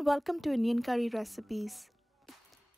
and welcome to Indian curry recipes.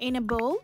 In a bowl,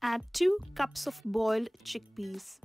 add 2 cups of boiled chickpeas.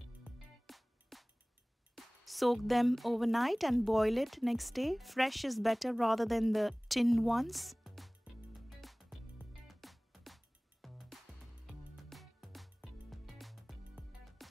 Soak them overnight and boil it next day. Fresh is better rather than the tinned ones.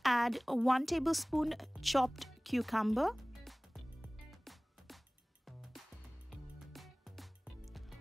Add 1 tablespoon chopped cucumber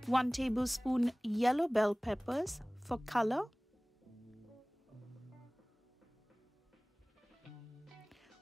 1 tablespoon yellow bell peppers for color.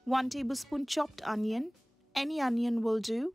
1 tablespoon chopped onion. Any onion will do.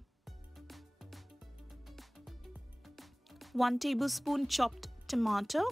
1 tablespoon chopped tomato.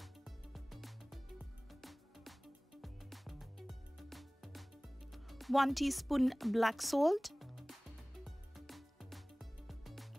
1 teaspoon black salt.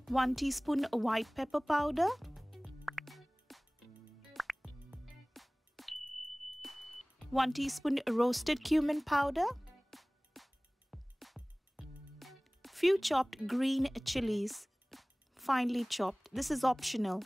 1 teaspoon white pepper powder 1 teaspoon roasted cumin powder. Few chopped green chilies. Finely chopped. This is optional.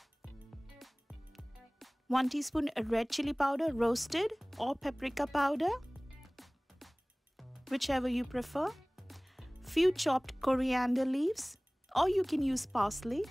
1 teaspoon red chili powder roasted or paprika powder. Whichever you prefer. Few chopped coriander leaves or you can use parsley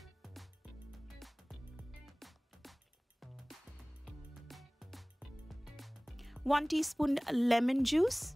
one teaspoon lemon juice.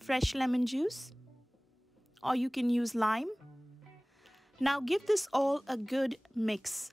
Fresh lemon juice. Or you can use lime. Now give this all a good mix.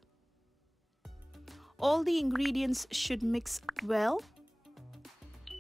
All the ingredients should mix well.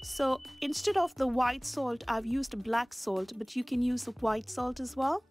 So instead of the white salt I've used black salt but you can use the white salt as well.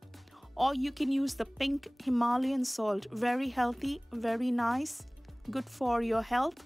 Or you can use the pink Himalayan salt. Very healthy very nice. Good for your health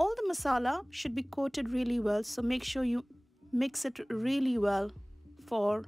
all the masala should be coated really well so make sure you mix it really well for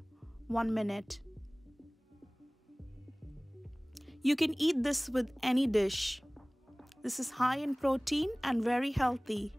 one minute. You can eat this with any dish. This is high in protein and very healthy.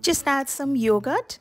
Just add some yogurt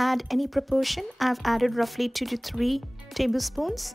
add any proportion. I've added roughly 2 to 3 tablespoons.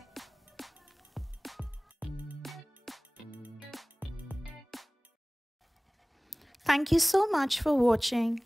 Thank you so much for watching.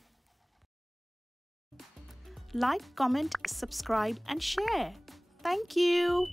Like, comment, subscribe and share. Thank you.